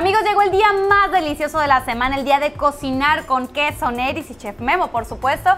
Amigos, llegó el día más delicioso de la semana, el día de cocinar con queso Neris y Chef Memo, por supuesto.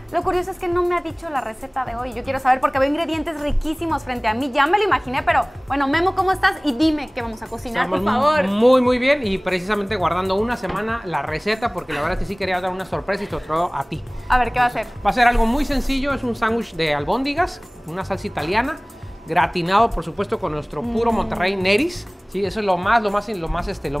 Lo curioso es que no me ha dicho la receta de hoy. Yo quiero saber porque veo ingredientes riquísimos frente a mí. Ya me lo imaginé, pero bueno, Memo, ¿cómo estás? Y dime qué vamos a cocinar, por favor. Muy, muy bien. Y precisamente guardando una semana la receta, porque la verdad es que sí quería dar una sorpresa y te lo a ti. A ver, ¿qué va a hacer? Va a ser algo muy sencillo. Es un sándwich de albóndigas, una salsa italiana gratinado por supuesto con nuestro puro mm. Monterrey Neris, ¿sí? eso es lo más, lo más, lo más, este, lo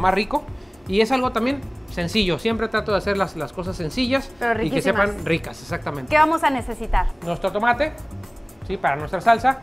más rico. Y es algo también sencillo. Siempre trato de hacer las, las cosas sencillas y que sepan ricas, exactamente. ¿Qué vamos a necesitar? Nuestro tomate, ¿sí? para nuestra salsa,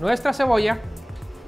nuestra cebolla,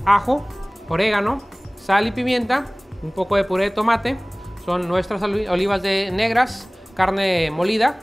ajo, orégano, sal y pimienta, un poco de puré de tomate, son nuestras olivas de negras, carne molida,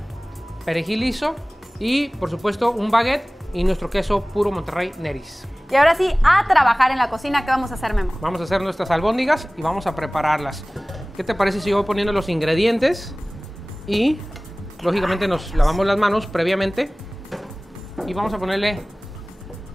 perejil liso y por supuesto un baguette y nuestro queso puro Monterrey Neris. Y ahora sí, a trabajar en la cocina. ¿Qué vamos a hacer, Memo? Vamos a hacer nuestras albóndigas y vamos a prepararlas. ¿Qué te parece si yo voy poniendo los ingredientes? Y, lógicamente, nos lavamos las manos previamente. Y vamos a ponerle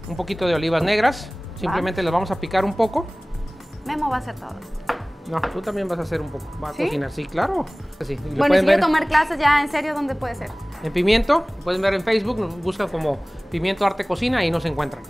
un poquito de olivas negras. Simplemente las vamos a picar un poco. Memo va a hacer todo. No, tú también vas a hacer un poco. Va a cocinar, sí, claro. bueno, si quiero tomar clases ya, en serio, ¿dónde puede ser? En Pimiento, pueden ver en Facebook, nos buscan como Pimiento Arte Cocina y nos encuentran.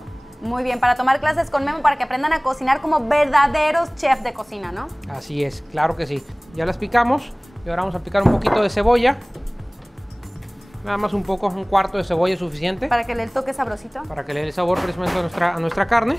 Muy bien, para tomar clases con Memo para que aprendan a cocinar como verdaderos chefs de cocina, ¿no? Así es, claro que sí. Ya las picamos y ahora vamos a picar un poquito de cebolla. Nada más un poco, un cuarto de cebolla es suficiente. Para que le toque sabrosito. Para que le dé el sabor precisamente a nuestra, a nuestra carne.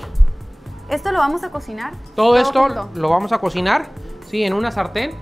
¿Esto lo vamos a cocinar? Todo, esto lo vamos a cocinar, sí, en una sartén.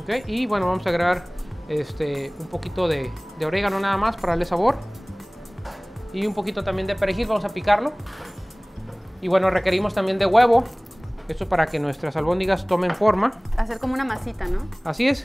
¿Ok? Y bueno, vamos a agregar este, un poquito de, orégano nada más para darle sabor. Y un poquito también de perejil, vamos a picarlo. Y bueno, requerimos también de huevo. Esto para que nuestras albóndigas tomen forma. Hacer como una masita, ¿no? Así es.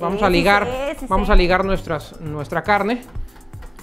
vamos a ligar, vamos a ligar nuestras, nuestra carne.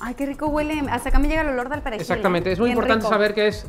Ay, qué rico huele. Hasta acá me llega el olor del perejil. Exactamente. Es muy importante saber que es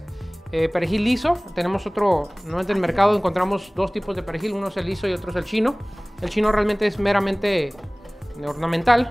eh, perejil liso. Tenemos otro, normalmente en el mercado encontramos dos tipos de perejil. Uno es el liso y otro es el chino. El chino realmente es meramente ornamental,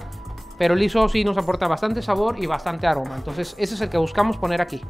pero el liso sí nos aporta bastante sabor y bastante aroma. Entonces ese es el que buscamos poner aquí,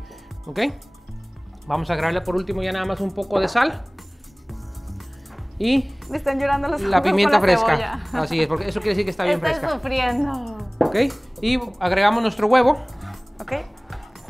¿ok? Vamos a agregarle por último ya nada más un poco de sal. Y Me están llorando los la pimienta fresca. Así es, porque eso quiere decir que está bien Estoy fresca. sufriendo. Ok, y agregamos nuestro huevo. Ok,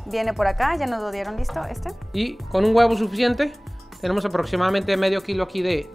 viene por acá, ya nos lo dieron listo este. Y con un huevo suficiente, tenemos aproximadamente medio kilo aquí de,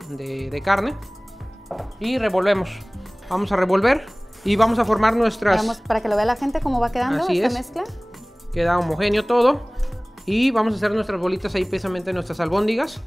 de carne. Y revolvemos. Vamos a revolver y vamos a formar nuestras... para que lo vea la gente cómo va quedando Así esta mezcla. Queda homogéneo todo. Y vamos a hacer nuestras bolitas ahí precisamente nuestras albóndigas.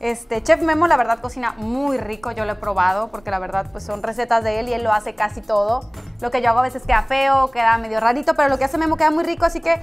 Este, Chef Memo la verdad cocina muy rico, yo lo he probado porque la verdad pues son recetas de él y él lo hace casi todo. Lo que yo hago a veces queda feo, queda medio rarito, pero lo que hace Memo queda muy rico, así que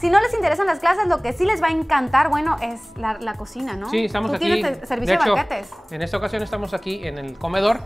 si no les interesan las clases, lo que sí les va a encantar, bueno, es la, cocina, ¿no? Sí, estamos ¿Tú aquí. tienes servicio de, de banquetes. En esta ocasión estamos aquí en el comedor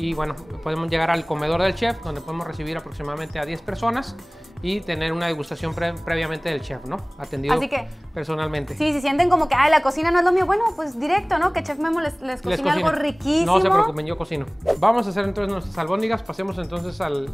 y bueno, podemos llegar al comedor del chef, donde podemos recibir aproximadamente a 10 personas y tener una degustación previamente del chef, ¿no? Atendido Así que, personalmente. Sí, si sienten como que, ay, la cocina no es lo mío, bueno, pues directo, ¿no? Que Chef Memo les, les, cocina algo riquísimo. No se preocupen, yo cocino. Vamos a hacer entonces nuestras albóndigas, pasemos entonces al,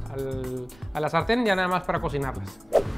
a la sartén ya nada más para cocinarlas.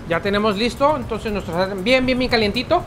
Ya tenemos listo, entonces nuestro sartén bien, bien, bien calientito.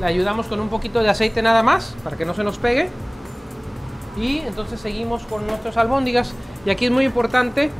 Le ayudamos con un poquito de aceite nada más, para que no se nos pegue. Y entonces seguimos con nuestras albóndigas. Y aquí es muy importante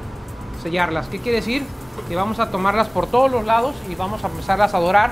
sellarlas. ¿Qué quiere decir? Que vamos a tomarlas por todos los lados y vamos a empezarlas a dorar.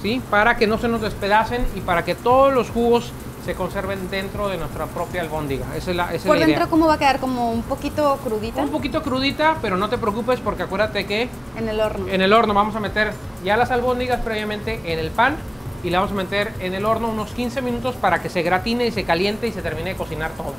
¿Sí? Para que no se nos despedacen y para que todos los jugos se conserven dentro de nuestra propia albóndiga. Esa es la, esa ¿Por la dentro cómo va a quedar? ¿Como un poquito crudita? Un poquito crudita, pero no te preocupes porque acuérdate que... En el horno. En el horno vamos a meter ya las albóndigas previamente en el pan y la vamos a meter en el horno unos 15 minutos para que se gratine y se caliente y se termine de cocinar todo.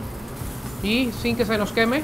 Y sin que se nos queme.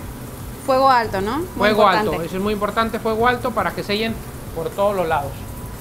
Fuego alto, ¿no? fuego alto, eso es muy importante, fuego alto para que sellen por todos los lados.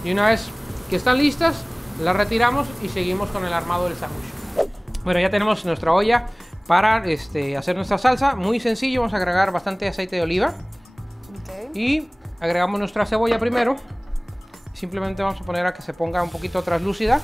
Y una vez que están listas, las retiramos y seguimos con el armado del sándwich. Bueno, ya tenemos nuestra olla para este, hacer nuestra salsa. Muy sencillo, vamos a agregar bastante aceite de oliva. Y agregamos nuestra cebolla primero. Simplemente vamos a poner a que se ponga un poquito translúcida.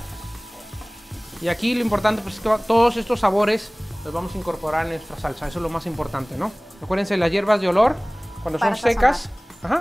Y aquí lo importante pues, es que todos estos sabores los vamos a incorporar en nuestra salsa. Eso es lo más importante, ¿no? Acuérdense, las hierbas de olor, cuando son secas,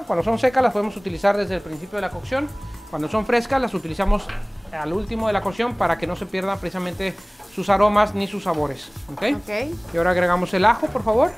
cuando son secas las podemos utilizar desde el principio de la cocción. Cuando son frescas las utilizamos al último de la cocción para que no se pierdan precisamente sus aromas ni sus sabores. ¿ok? Ok. Y ahora agregamos el ajo, por favor.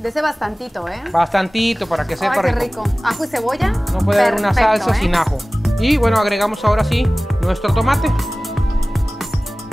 De ese bastantito, ¿eh? Bastantito para que sepa Ay, qué rico. rico. Ajo y cebolla. No puede haber una salsa ¿eh? sin ajo. Y bueno, agregamos ahora sí nuestro tomate.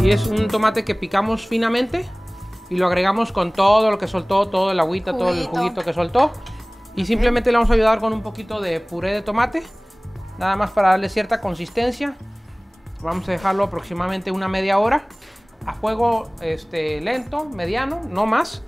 Y es un tomate que picamos finamente y lo agregamos con todo lo que soltó, todo el agüita, todo el Juguito. juguito que soltó. Y simplemente le vamos a ayudar con un poquito de puré de tomate, nada más para darle cierta consistencia. Vamos a dejarlo aproximadamente una media hora a fuego este, lento, mediano, no más.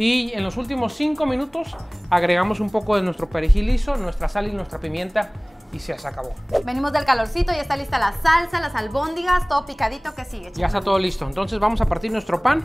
Y en los últimos 5 minutos agregamos un poco de nuestro perejil liso, nuestra sal y nuestra pimienta y se acabó. Venimos del calorcito, ya está lista la salsa, las albóndigas, todo picadito que sigue. Ya está todo listo. Entonces vamos a partir nuestro pan.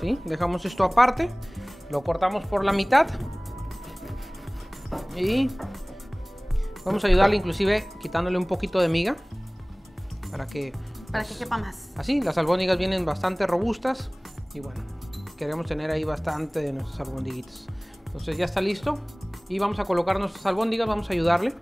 ¿sí? Dejamos esto aparte. Lo cortamos por la mitad. Y vamos a ayudarle inclusive quitándole un poquito de miga. Para que Para que quepa más. así las albóndigas vienen bastante robustas. Y bueno, queremos tener ahí bastante de nuestras albondiguitas. Entonces ya está listo. Y vamos a colocar nuestras albóndigas. Vamos a ayudarle.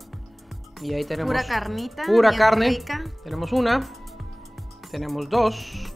Y ahí tenemos Pura carnita. pura carne. rica. Tenemos una, tenemos dos.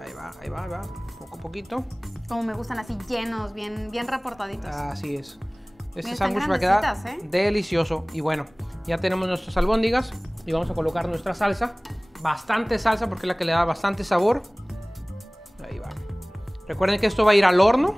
Ahí va, ahí va, ahí va. Poco a poquito. Como me gustan así llenos, bien, bien reportaditos. Así es. Este sándwich va a quedar ¿eh? delicioso. Y bueno, ya tenemos nuestras albóndigas y vamos a colocar nuestra salsa. Bastante salsa porque es la que le da bastante sabor. Recuerden que esto va a ir al horno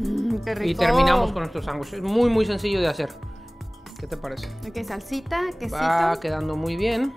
Mm, qué rico. y terminamos con nuestro sándwich. Es muy, muy sencillo de hacer. ¿Qué te parece? Ok, salsita, quesito. Va quedando muy bien.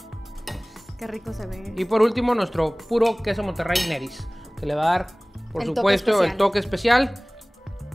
Qué rico se ve. Y por último, nuestro puro queso Monterrey Neris, que le va a dar, por El toque supuesto, el especial. toque especial.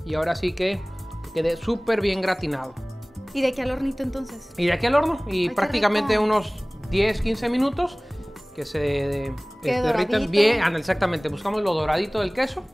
Y ahora sí que quede súper bien gratinado. ¿Y de aquí al hornito entonces? Y de aquí al horno, y qué prácticamente unos 10, 15 minutos que se Quede derritan bien. Ah, exactamente, buscamos lo doradito del queso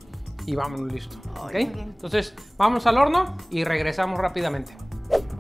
y vámonos, listo. Entonces, vamos al horno y regresamos rápidamente.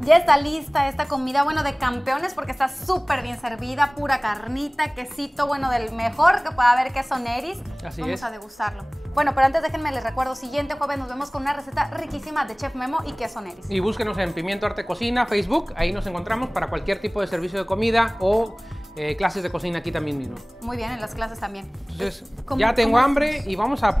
Ya está lista esta comida, bueno, de campeones porque está súper bien servida, pura carnita, quesito, bueno, del mejor que pueda haber queso Neris. Así Vamos es. a degustarlo. Bueno, pero antes déjenme les recuerdo, siguiente jueves nos vemos con una receta riquísima de Chef Memo y queso Neris. Y búsquenos en Pimiento Arte Cocina, Facebook, ahí nos encontramos para cualquier tipo de servicio de comida o eh, clases de cocina aquí también mismo. Muy bien, en las clases también. Entonces, ¿Cómo- ya tengo cómo hambre y vamos a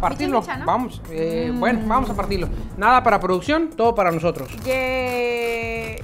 partirlo. micha, ¿no? Vamos, eh, Mm. bueno, vamos a partirlo. Nada para producción, todo para nosotros. Yeah.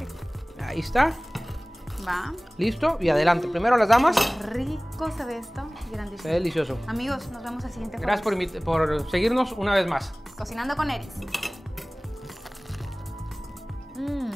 Ahí está, Va. listo y adelante. Primero las damas. Rico se ve esto. Está Grandísimo. delicioso. Amigos, nos vemos el siguiente jueves. Gracias por, por seguirnos una vez más. Cocinando con Neris. Mmm.